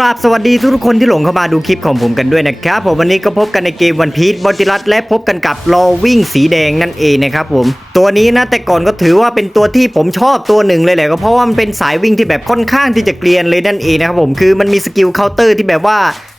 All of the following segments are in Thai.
กราบสวัสดีทุกคนที่หลงเข้ามาดูคลิปของผมกันด้วยนะครับผมวันนี้ก็พบกันในเกมวันพี e บอติรัสและพบกันกับรอวิ่งสีแดงนั่นเองนะครับผมตัวนี้นะแต่ก่อนก็ถือว่าเป็นตัวที่ผมชอบตัวหนึ่งเลยแหละก็เพราะว่ามันเป็นสายวิ่งที่แบบค่อนข้างที่จะเกรียนเลยนั่นเองนะครับผมคือมันมีสกิลเคาน์เตอร์ที่แบบว่า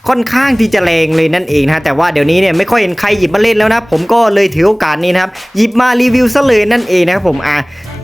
ค่อนข้างที่จะแรงเลยนั่นเองนะแต่ว่าเดี๋ยวนี้เนี่ยไม่ค่อยเห็นใครหยิบมาเล่นแล้วนะผมก็เลยถือโอกาสนี้นะครับหยิบมารีวิวซะเลยนั่นเองนะครับผมอะ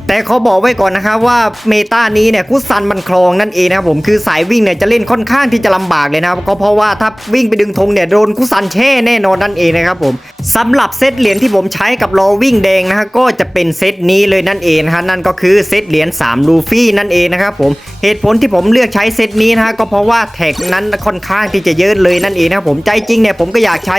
แต่เขาบอกไว้ก่อนนะครับว่าเมตานี้เนี่ยคุซันมันคลองนั่นเองนะครับผมคือสายวิ่งเนี่ยจะเล่นค่อนข้างที่จะลำบากเลยนะครับก็เพราะว่าถ้าวิ่งไปดึงธงเนี่ยโดนคุซันแช่แน่นอนนั่นเองนะครับผมสำหรับเซตเหรียญที่ผมใช้กับรอวิ่งแดงนะฮะก็จะเป็นเซตนี้เลยนั่นเองนะฮะนั่นก็คือเซตเหรียญ3ลูฟี่นั่นเองนะครับผมเหตุผลที่ผมเลือกใช้เซตนี้นะฮะก็เพราะว่าแท็กนั้นค่อนข้างที่จะเยอะเลยนั่นเองนะครับผมใจจริงเนี่ยผมก็อยากใช้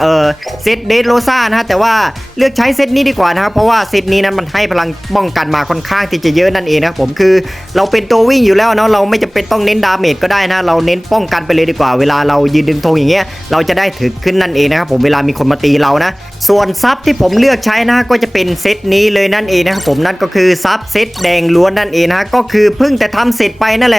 เออเซตเดดโรซ่านะฮะแต่ว่าเลือกใช้เซตนี้ดีกว่านะครับเพราะว่าเซตนี้นั้นมันให้พลังป้องกันมาค่อนข้างที่จะเยอะนั่นเองนะครับผมคือเราเป็นตัววิ่งอยู่แล้วเนาะเราไม่จำเป็นต้องเน้นดาเมจก็ได้นะเราเน้นป้องกันไปเลยดีกว่าเวลาเรายืนดึงธงอย่างเงี้ยเราจะได้ถึกขึ้นนั่นเองนะครับผมเวลามีคนมาตีเรานะ ส่วนซับที่ผมเลือกใช้นะก็จะเป็นเซตนี้เลยนั่นเองนะครับผมนั่นก็คือซับเซตแดงล้วนนั่นเองนะก็คือเพิ่งแต่ทำเสร็จไปนั่นแหล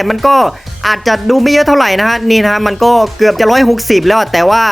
ะมันก็อาจจะดูไม่เยอะเท่าไหร่นะฮะนี่นะฮะมันก็เกือบจะ 160 แล้วแต่ว่า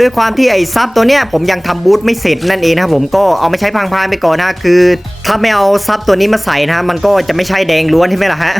ด้วยความที่ไอ้ซับตัวเนี้ยผมยังทำบูทไม่เสร็จนั่นเองนะครับผมก็เอามาใช้พังๆไปก่อนนะคือ ถ้าไม่เอาซับตัวนี้มาใส่นะมันก็จะไม่ใช่แดงล้วนใช่ไหมล่ะฮะ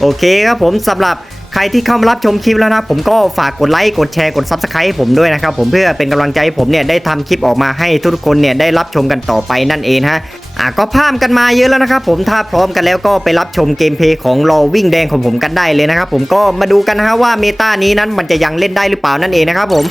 โอเคครับผมสำหรับใครที่เข้ามารับชมคลิปแล้วนะผมก็ฝากกดไลค์กดแชร์กดซับสไครต์ให้ผมด้วยนะครับผมเพื่อเป็นกำลังใจให้ผมเนี่ยได้ทำคลิปออกมาให้ทุกคนเนี่ยได้รับชมกันต่อไปนั่นเองฮะอะก็พามกันมาเยอะแล้วนะครับผมถ้าพร้อมกันแล้วก็ไปรับชมเกมเพลย์ของรอวิ่งแดงของผมกันได้เลยนะครับผมก็มาดูกันนะฮะว่าเมตานี้นั้นมันจะยังเล่นได้หรือเปล่านั่นเองนะครับผม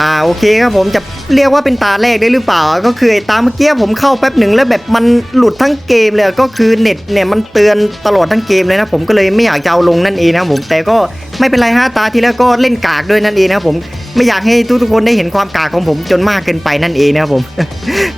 อ่าโอเคครับผมจะเรียกว่าเป็นตาแรกได้หรือเปล่า ก็คือตาเมื่อกี้ผมเข้าแป๊บหนึ่งแล้วแบบมันหลุดทั้งเกมเลยก็คือเน็ตเนี่ยมันเตือนตลอดทั้งเกมเลยนะผมก็เลยไม่อยากจะเอาลงนั่นเองนะผมแต่ก็ไม่เป็นไรฮะตาที่แล้วก็เล่นกากด้วยนั่นเองนะผมไม่อยากให้ทุกๆคนได้เห็นความกากของผมจนมากเกินไปนั่นเองนะครับผม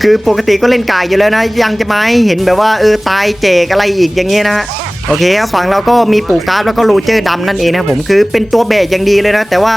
คือปกติก็เล่นกากอยู่แล้วนะ ยังจะมาเห็นแบบว่าเออตายเจกอะไรอีกอย่างเงี้ยนะฮะโอเคครับฝั่งเราก็มีปูกราฟแล้วก็โรเจอร์ดำนั่นเองนะผมคือเป็นตัวแบกอย่างดีเลยนะแต่ว่า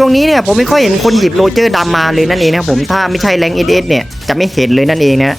ช่วงนี้เนี่ยผมไม่ค่อยเห็นคนหยิบโรเจอร์ดำมาเลยนั่นเองนะครับผมถ้าไม่ใช่แรงเอเอสเนี่ยจะไม่เห็นเลยนั่นเองนะ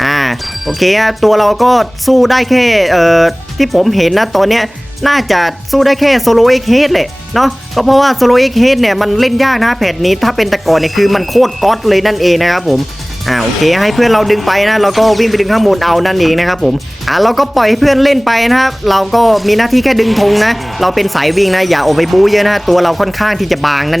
อ่าโอเคอะตัวเราก็สู้ได้แค่เอ่อที่ผมเห็นนะตอนเนี้ยน่าจะสู้ได้แค่โซโลเอ็กเฮดเลยเนาะก็เพราะว่าโซโลเอ็กเฮดเนี่ยมันเล่นยากนะแผ่นี้ถ้าเป็นแต่ก่อนเนี่ยคือมันโคตรก๊อตเลยนั่นเองนะครับผม อ่าโอเคให้เพื่อนเราดึงไปนะเราก็วิ่งไปดึงข้างบนเอานั่นเองนะครับผมอ่าเราก็ปล่อยให้เพื่อนเล่นไปนะครับเราก็มีหน้าที่แค่ดึงธงนะ เราเป็นสายวิ่งนะอย่าออกไปบู๊เยอะนะตัวเราค่อนข้างที่จะบางนั่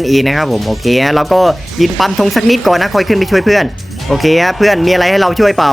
นเองนะครับผมโอเคเราก็ยืนปั๊มธงสักนิดก่อนนะคอยขึ้นไปช่วยเพื่อน โอเคฮะเพื่อนมีอะไรให้เราช่วยเปล่า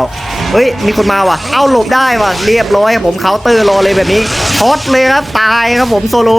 เฮ้ยมีคนมาว่ะ เอาหลบได้ว่ะเรียบร้อยครับผมเคาน์เตอร์รอเลยแบบนี้ช็อตเลยครับตายครับผมโซโล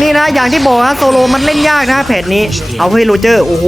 นี่นะอย่างที่บอกนะโซโลมันเล่นยากนะแผนนี้ เอาเฮ้โรเจอร์โอ้โห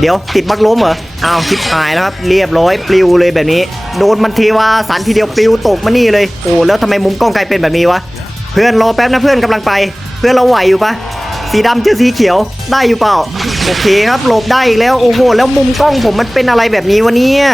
เดี๋ยวติดบักล้มเหรออ้าวชิปหายแล้วครับเรียบร้อยปลิวเลยแบบนี้ โดนมันเทวาสันทีเดียวปลิวตกมานี่เลยโอ้แล้วทำไมมุมกล้องไกลเป็นแบบนี้วะเพื่อนรอแป๊บนะเพื่อนกำลังไป เพื่อนเราไหวอยู่ปะ สีดำเจอสีเขียวได้อยู่เปล่า โอเคครับหลบได้อีกแล้วโอ้โห แล้วมุมกล้องผมมันเป็นอะไรแบบนี้วะเนี่ย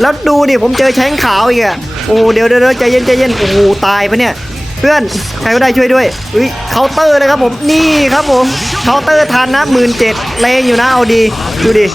แล้วดูดิผมเจอแช้งขาวอีกอะโอ้เดี๋ยวเดี๋ยวใจเย็นใจเย็นโอ้โหตายปะเนี่ยเพื่อนใครก็ได้ช่วยด้วยอุ้ยเคาน์เตอร์เลยครับผมนี่ครับผมเคาน์เตอร์ทันนะหมื่นเจ็ดแรงอยู่นะเอาดีดูดิ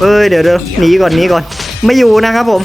เอ้ยเดี๋ยวเดี๋ยวหนีก่อนหนีก่อน ไม่อยู่นะครับผม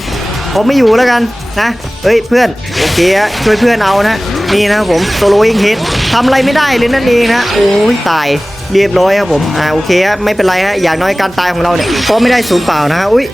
ผมไม่อยู่แล้วกันนะ เฮ้ยเพื่อนโอเคฮะช่วยเพื่อนเอานะนี่นะครับผมโซโลเองเฮดทำอะไรไม่ได้เลยนั่นเองนะโอ้ยตายเรียบร้อยครับผมอ่าโอเคฮะไม่เป็นไรฮะอย่างน้อยการตายของเราเนี่ยก็ไม่ได้สูญเปล่านะฮะอุ้ย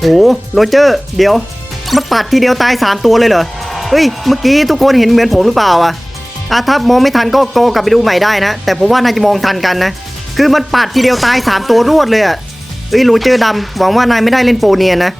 โหโรเจอร์เดี๋ยวมันปัดทีเดียวตาย 3 ตัวเลยเหรอเฮ้ยเมื่อกี้ทุกคนเห็นเหมือนผมหรือเปล่าอะอะถ้ามองไม่ทันก็โกกลับไปดูใหม่ได้นะ แต่ผมว่าน่าจะมองทันกันนะ คือมันปัดทีเดียวตาย 3 ตัวรวดเลยอะเฮ้ยโรเจอร์ดำหวังว่านายไม่ได้เล่นโปรเนียนนะ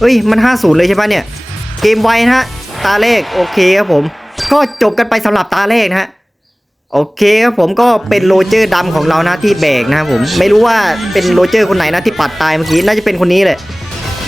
เอ้ยมัน 50 เลยใช่ปะเนี่ย เกมไวนะฮะ ตาเลขโอเคครับผม ก็จบกันไปสำหรับตาเลขนะฮะ โอเคครับผมก็เป็นโรเจอร์ดำของเรานะที่แบกนะครับผม ไม่รู้ว่าเป็นโรเจอร์คนไหนนะที่ปัดตายเมื่อกี้ น่าจะเป็นคนนี้แหละ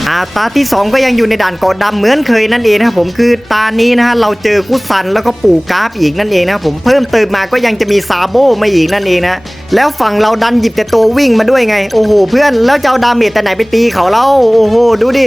อ่าตาที่ 2 ก็ยังอยู่ในด่านเกาะดำเหมือนเคยนั่นเองนะครับผมคือตานี้นะฮะเราเจอกุซันแล้วก็ปู่กราฟอีกนั่นเองนะครับผมเพิ่มเติมมาก็ยังจะมีซาโบมาอีกนั่นเองนะแล้วฝั่งเราดันหยิบแต่ตัววิ่งมาด้วยไง โอ้โหเพื่อนแล้วจะเอาดาเมจแต่ไหนไปตีเขาเล่าโอ้โหดูดิ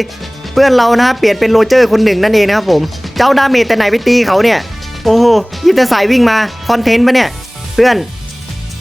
พื่อนเรานะฮะเปลี่ยนเป็นโรเจอร์คนหนึ่งนั่นเองนะครับผม เจ้าดาเมจแต่ไหนไปตีเขาเนี่ย โอ้โหยิบแต่สายวิ่งมาคอนเทนต์ปะเนี่ย เพื่อน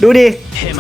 ดูดิ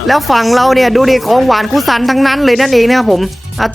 แล้วฝั่งเราเนี่ยดูดิของหวานคุซันทั้งนั้นเลยนั่นเองนะครับผม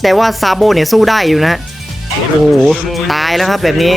แต่ว่าซาโบเนี่ยสู้ได้อยู่นะโอ้โหตายแล้วครับแบบนี้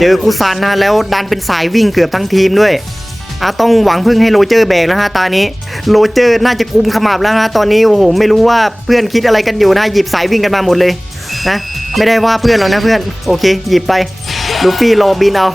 เจอคุซันนะแล้วดันเป็นสายวิ่งเกือบทั้งทีมด้วยอะต้องหวังพึ่งให้โรเจอร์แบกแล้วฮะตานี้โรเจอร์น่าจะกุมขมับแล้วนะตอนนี้โอ้โหไม่รู้ว่าเพื่อนคิดอะไรกันอยู่นะหยิบสายวิ่งกันมาหมดเลยนะ ไม่ได้ว่าเพื่อนหรอกนะเพื่อน โอเค หยิบไป ลูฟี่รอบินเอา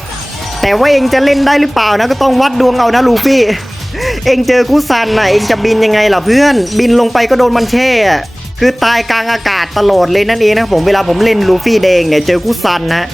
แต่ว่าเองจะเล่นได้หรือเปล่านะ ก็ต้องวัดดวงเอานะลูฟี่ เองเจอคุซันนะเองจะบินยังไงล่ะเพื่อน บินลงไปก็โดนมันแช่อะคือตายกลางอากาศตลอดเลยนั่นเองนะครับผมเวลาผมเล่นลูฟี่แดงเนี่ยเจอคุซันนะ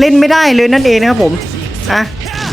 เล่นไม่ได้เลยนั่นเองนะครับผมอะ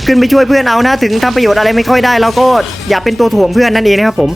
ขึ้นไปช่วยเพื่อนเอานะถึงทำประโยชน์อะไรไม่ค่อยได้เราก็อย่าเป็นตัวถ่วงเพื่อนนั่นเองนะครับผม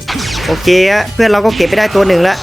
โอเคฮะเพื่อนเราก็เก็บไปได้ตัวหนึ่งแล้ว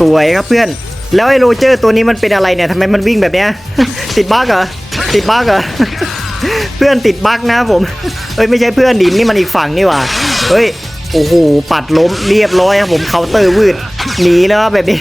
สวยครับเพื่อน แล้วไอ้โรเจอร์ตัวนี้มันเป็นอะไรเนี่ยทำไมมันวิ่งแบบเนี้ย ติดบั๊กเหรอ ติดบั๊กเหรอ เพื่อนติดบั๊กนะผม เอ้ยไม่ใช่เพื่อนดินนี่มันอีกฝั่งนี่หว่า เฮ้ย โอ้โห ปัดล้มเรียบร้อยครับผมเคาน์เตอร์วืด หนีแล้วแบบนี้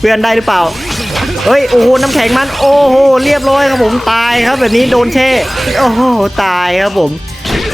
เพื่อนได้หรือเปล่า เฮ้ย โอ้โห น้ำแข็งมัน โอ้โห เรียบร้อยครับผม ตายครับแบบนี้โดนแช่ โอ้โห ตายครับผม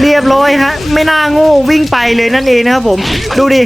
เรียบร้อยฮะ ไม่น่าโง่วิ่งไปเลยนั่นเองนะครับผม ดูดิ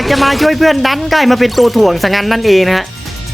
ากจะมาช่วยเพื่อนดันใกล้มาเป็นตัวถ่วงสังงันนั่นเองนะฮะ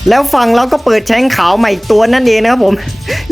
แล้วฝั่งเราก็เปิดแชงขาวใหม่ตัวนั่นเองนะครับผม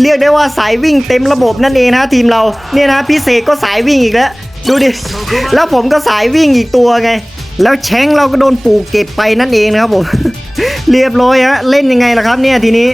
เรียกได้ว่าสายวิ่งเต็มระบบนั่นเองนะทีมเราเนี่ยนะพิเศษก็สายวิ่งอีกแล้ว ดูดิ แล้วผมก็สายวิ่งอีกตัวไง แล้วแชงเราก็โดนปูเก็บไปนั่นเองนะครับผม เรียบร้อยฮะเล่นยังไงล่ะครับเนี่ยทีนี้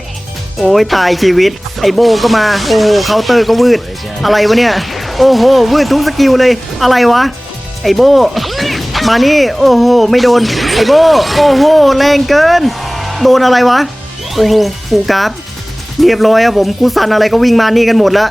โอ้ยตายชีวิต ไอโบก็มา โอ้โหเคาน์เตอร์ก็วืด อะไรวะเนี่ย โอ้โหวืดทุกสกิลเลย อะไรวะ ไอโบ มานี่ โอ้โห ไม่โดน ไอโบ โอ้โห แรงเกิน โดนอะไรวะ โอ้โหฟูกราฟเรียบร้อยครับผมกูซันอะไรก็วิ่งมานี่กันหมดแล้ว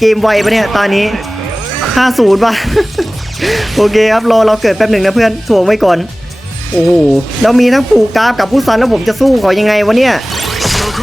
เกมไวปะเนี่ยตอนนี้ 50ป่ะ โอเคครับรอเราเกิดแป๊บหนึ่งนะเพื่อนถ่วงไว้ก่อน โอ้โหแล้วมีทั้งปูกราฟกับผู้ซันแล้วผมจะสู้เขายังไงวะเนี่ย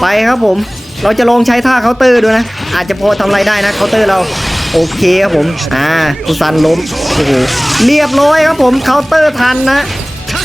ไปครับผม เราจะลองใช้ท่าเคาน์เตอร์ดูนะ อาจจะพอทำอะไรได้นะเคาน์เตอร์เรา โอเคครับผม อ่าผู้ซันล้ม โอ้โห เรียบร้อยครับผม เคาน์เตอร์ทันนะ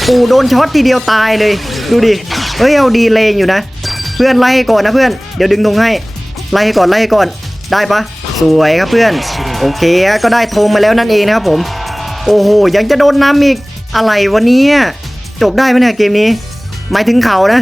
ปู่โดนช็อตทีเดียวตายเลย ดูดิ เฮ้ย เอาดีเลงอยู่นะ เพื่อนไล่ให้ก่อนนะเพื่อน เดี๋ยวดึงธงให้ ไล่ให้ก่อน ไล่ให้ก่อน ได้ปะ สวยครับเพื่อน โอเคก็ได้ธงมาแล้วนั่นเองนะครับผม โอ้โห ยังจะโดนน้ำอีก อะไรวะเนี่ยจบได้ไหมเนี่ยเกมนี้ หมายถึงเขานะ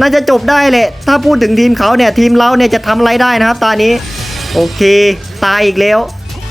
น่าจะจบได้แหละ ถ้าพูดถึงทีมเขาเนี่ย ทีมเราเนี่ยจะทำอะไรได้นะครับตอนนี้ โอเค ตายอีกแล้ว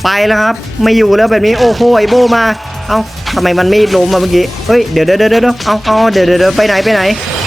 ไปแล้วครับ ไม่อยู่แล้วแบบนี้โอ้โหไอโบมา เอ้าทำไมมันไม่ล้มมาเมื่อกี้เฮ้ยเดี๋ยวเดี๋ยวเดี๋ยวเดี๋ยวเอาเอาเดี๋ยวเดี๋ยวไปไหนไปไหน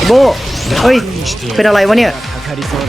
โบเฮ้ยเป็นอะไรวะเนี่ย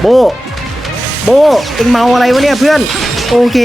โบโบเอ็งเมาอะไรวะเนี่ยเพื่อนโอเค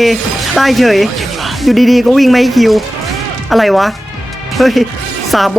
ได้เฉย อยู่ดีๆก็วิ่งไมาให้คิว อะไรวะเฮ้ยซาโบ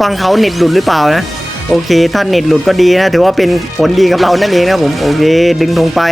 ฟังเขาเน็ตหลุดหรือเปล่านะโอเค ถ้าเน็ตหลุดก็ดีนะ ถือว่าเป็นผลดีกับเรานั่นเองนะครับผม โอเค ดึงธงไป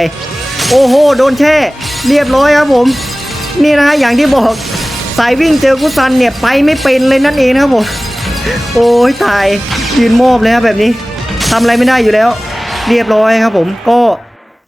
โอ้โห โดนแช่ เรียบร้อยครับผม นี่นะฮะอย่างที่บอกสายวิ่งเจอกุซันเนี่ยไปไม่เป็นเลยนั่นเองนะครับผม โอ้ยตายยืนมอบเลยครับแบบนี้ทำอะไรไม่ได้อยู่แล้ว เรียบร้อยครับผม ก็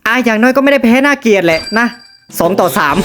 อะอย่างน้อยก็ไม่ได้แพ้หน่าเกียดแหละนะสองต่อสาม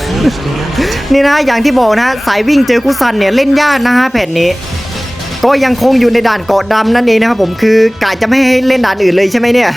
นี่นะอย่างที่บอกนะสายวิ่งเจอกุซันเนี่ยเล่นยากนะฮะแผ่นนี้ ก็ยังคงอยู่ในด่านเกาะดำนั่นเองนะครับผมคือกะจะไม่ให้เล่นด่านอื่นเลยใช่ไหมเนี่ย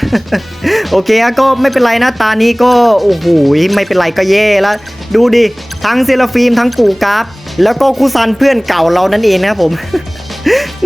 โอเคก็ไม่เป็นไรนะตานี้ก็โอ้โหไม่เป็นไรก็แย่แล้ว ดูดิทั้งเซราฟิล์มทั้งกูกราฟแล้วก็คูซันเพื่อนเก่าเรานั่นเองนะครับผม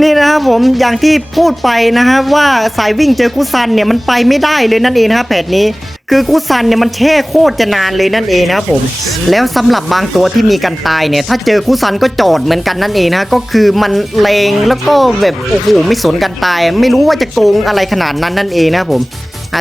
นี่นะครับผมอย่างที่พูดไปนะครับว่าสายวิ่งเจอกุซันเนี่ยมันไปไม่ได้เลยนั่นเองนะครับแผดนี้คือกุซันเนี่ยมันแช่โคตรจะนานเลยนั่นเองนะครับผม แล้วสำหรับบางตัวที่มีกันตายเนี่ย ถ้าเจอกุซันก็จอดเหมือนกันนั่นเองนะก็คือมันเลงแล้วก็แบบโอ้โหไม่สนกันตาย ไม่รู้ว่าจะโกงอะไรขนาดนั้นนั่นเองนะครับผม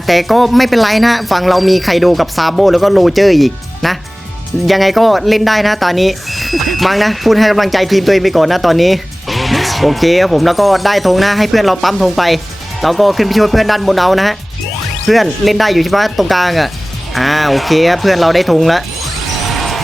แต่ก็ไม่เป็นไรนะฝั่งเรามีไคโดกับซาโบแล้วก็โรเจอร์อีกนะยังไงก็เล่นได้นะตอนนี้ มังนะพูดให้กำลังใจทีมตัวเองไปก่อนนะตอนนี้ โอเคครับผมแล้วก็ได้ธงนะให้เพื่อนเราปั๊มธงไป เราก็ขึ้นไปช่วยเพื่อนด้านบนเอานะฮะเพื่อนเล่นได้อยู่ใช่ปะตรงกลางอะอ่าโอเคครับเพื่อนเราได้ธงแล้ว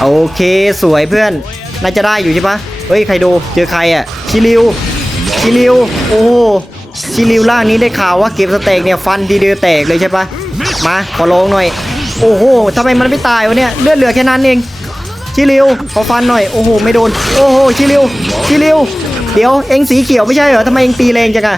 โอเคสวยเพื่อนน่าจะได้อยู่ใช่ปะเฮ้ยใครดูเจอใครอะชิลิวชิลิวโอ้ชิลิวล่างนี้ได้ข่าวว่าเก็บสเต็กเนี่ยฟันทีเดียวแตกเลยใช่ปะมาขอลองหน่อยโอ้โหทำไมมันไม่ตายวะเนี่ยเลือดเหลือแค่นั้นเองชิลิวขอฟันหน่อยโอ้โหไม่โดนโอ้โหชิลิวชิลิว เดี๋ยวเอ็งสีเขียวไม่ใช่เหรอทำไมเอ็งตีแรงจังอะ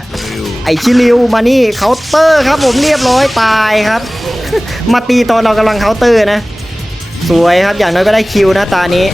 ไอชิลิวมานี่เคาน์เตอร์ครับ ผมเรียบร้อยตายครับ มาตีตอนเรากำลังเคาน์เตอร์นะ สวยครับอย่างน้อยก็ได้คิวนะตานี้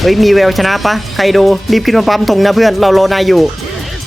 เฮ้ยมีแววชนะปะใครดูรีบขึ้นมาปั๊มธงนะเพื่อนเรารอนายอยู่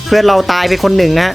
เพื่อนเราตายไปคนหนึ่งนะ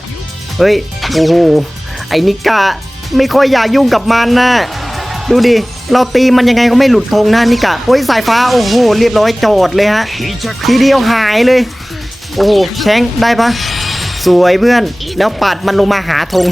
เฮ้ยโอ้โหไอนิกาไม่ค่อยอยากยุ่งกับมันนะดูดิ เราตีมันยังไงก็ไม่หลุดธงนะนี่กะโอ้ยสายฟ้าโอ้โหเรียบร้อยจอดเลยฮะ ทีเดียวหายเลย โอ้โหแชงได้ปะสวยเพื่อน แล้วปัดมันลงมาหาธง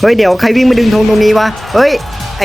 เฮ้ยเดี๋ยวใครวิ่งมาดึงธงตรงนี้วะเฮ้ยไอ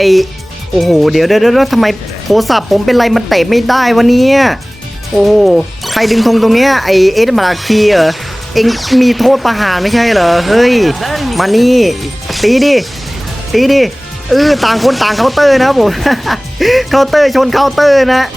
โอ้โหเดี๋ยวเดี๋ยวเดี๋ยวทำไมโทรศัพท์ผมเป็นไรมันเตะไม่ได้วะเนี่ยโอ้โหใครดึงธงตรงเนี้ยไอเอสมาราคีเหรอเอ็งมีโทษประหารไม่ใช่เหรอเฮ้ยมานี่ตีดิตีดิเออต่างคนต่างเคาน์เตอร์นะครับผมเคาน์เตอร์ชนเคาน์เตอร์นะ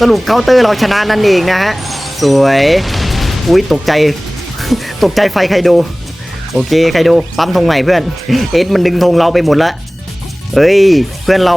สรุปเคาน์เตอร์เราชนะนั่นเองนะฮะสวย อุ้ยตกใจ ตกใจไฟไคโด โอเคไคโดปั๊มธงใหม่เพื่อน เอสมันดึงธงเราไปหมดละเฮ้ย เพื่อนเรา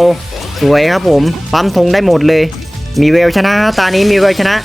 สวยครับผม ปั๊มธงได้หมดเลย มีเวลชนะ ตานี้มีเวลชนะ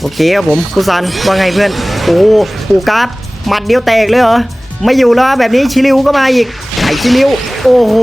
โอเคครับผมคุซันว่าไงเพื่อน โอ้ปูการ์ดหมัดเดียวแตกเลยเหรอ ไม่อยู่แล้วแบบนี้ชิลิวก็มาอีกไอชิลิว โอ้โห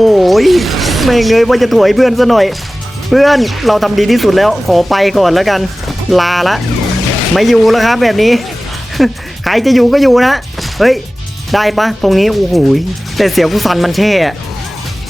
ไม่เงยว่าจะถวยเพื่อนซะหน่อย เพื่อนเราทำดีที่สุดแล้วขอไปก่อนแล้วกัน ลาละ ไม่อยู่แล้วครับแบบนี้ ใครจะอยู่ก็อยู่นะ เฮ้ย ได้ปะตรงนี้โอ้โหยแต่เสียวกุซันมันแช่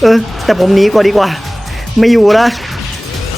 เออ แต่ผมหนีก่อนดีกว่า ไม่อยู่ล้ว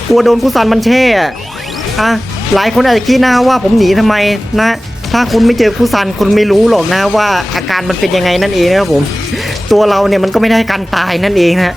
กลัวโดนกุซันมันแช่อะอะหลายคนอาจจะคิดนะว่าผมหนีทำไมนะ ถ้าคุณไม่เจอกุซันคุณไม่รู้หรอกนะว่าอาการมันเป็นยังไงนั่นเองนะครับผม ตัวเราเนี่ยมันก็ไม่ได้การตายนั่นเองนะ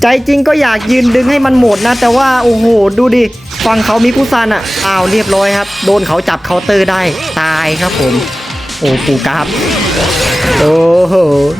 ใจจริงก็อยากยืนดึงให้มันหมดนะ แต่ว่าโอ้โหดูดิ ฝั่งเขามีกุซันอะอ้าวเรียบร้อยครับ โดนเขาจับเคาน์เตอร์ได้ตายครับผม โอ้ปูกราบโอ้โห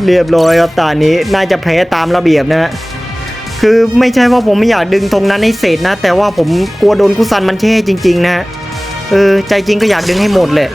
เรียบร้อยครับตอนนี้น่าจะแพ้ตามระเบียบนะฮะคือไม่ใช่ว่าผมไม่อยากดึงตรงนั้นให้เสร็จนะ แต่ว่าผมกลัวโดนกุซันมันแช่จริง ๆ นะเออใจจริงก็อยากดึงให้หมดแหละ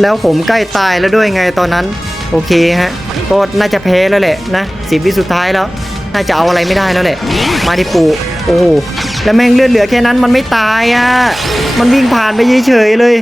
แล้วผมใกล้ตายแล้วด้วยไงตอนนั้น โอเคฮะก็น่าจะแพ้แล้วแหละนะสิบวิสุดท้ายแล้ว น่าจะเอาอะไรไม่ได้แล้วแหละ มาดิปูโอ้ แล้วแม่งเลือดเหลือแค่นั้นมันไม่ตายอะ มันวิ่งผ่านไปเฉยๆเลย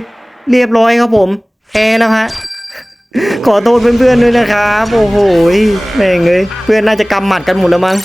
เรียบร้อยครับผมแพ้แล้วฮะ ขอโทษเพื่อนๆด้วยนะครับ โอ้โหแม่งเลยเพื่อนน่าจะกำหมัดกันหมดแล้วมั้ง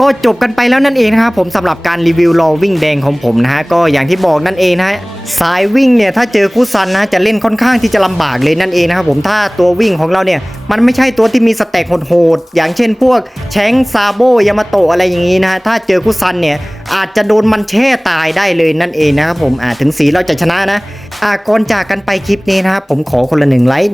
ก็จบกันไปแล้วนั่นเองนะครับผมสำหรับการรีวิวรอวิ่งแดงของผมนะฮะก็อย่างที่บอกนั่นเองนะฮะสายวิ่งเนี่ยถ้าเจอคุซันนะจะเล่นค่อนข้างที่จะลำบากเลยนั่นเองนะครับผมถ้าตัววิ่งของเราเนี่ยมันไม่ใช่ตัวที่มีสแต็กโหดๆอย่างเช่นพวกแชงซาโบยามาโตะอะไรอย่างนี้นะฮะถ้าเจอคุซันเนี่ยอาจจะโดนมันแช่ตายได้เลยนั่นเองนะครับผมอ่าถึงสีเราจะชนะนะ อ่าก่อนจากกันไปคลิปนี้นะครับผมขอคนละหนึ่งไลค์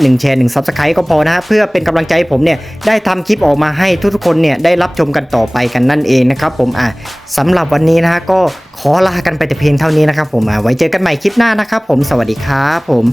หนึ่งแชร์หนึ่งซับสไครต์ก็พอนะฮะเพื่อเป็นกำลังใจผมเนี่ยได้ทำคลิปออกมาให้ทุกๆคนเนี่ยได้รับชมกันต่อไปกันนั่นเองนะครับผมอ่าสำหรับวันนี้นะฮะก็ขอลากันไปแต่เพียงเท่านี้นะครับผมอะไว้เจอกันใหม่คลิปหน้านะครับผมสวัสดีครับผม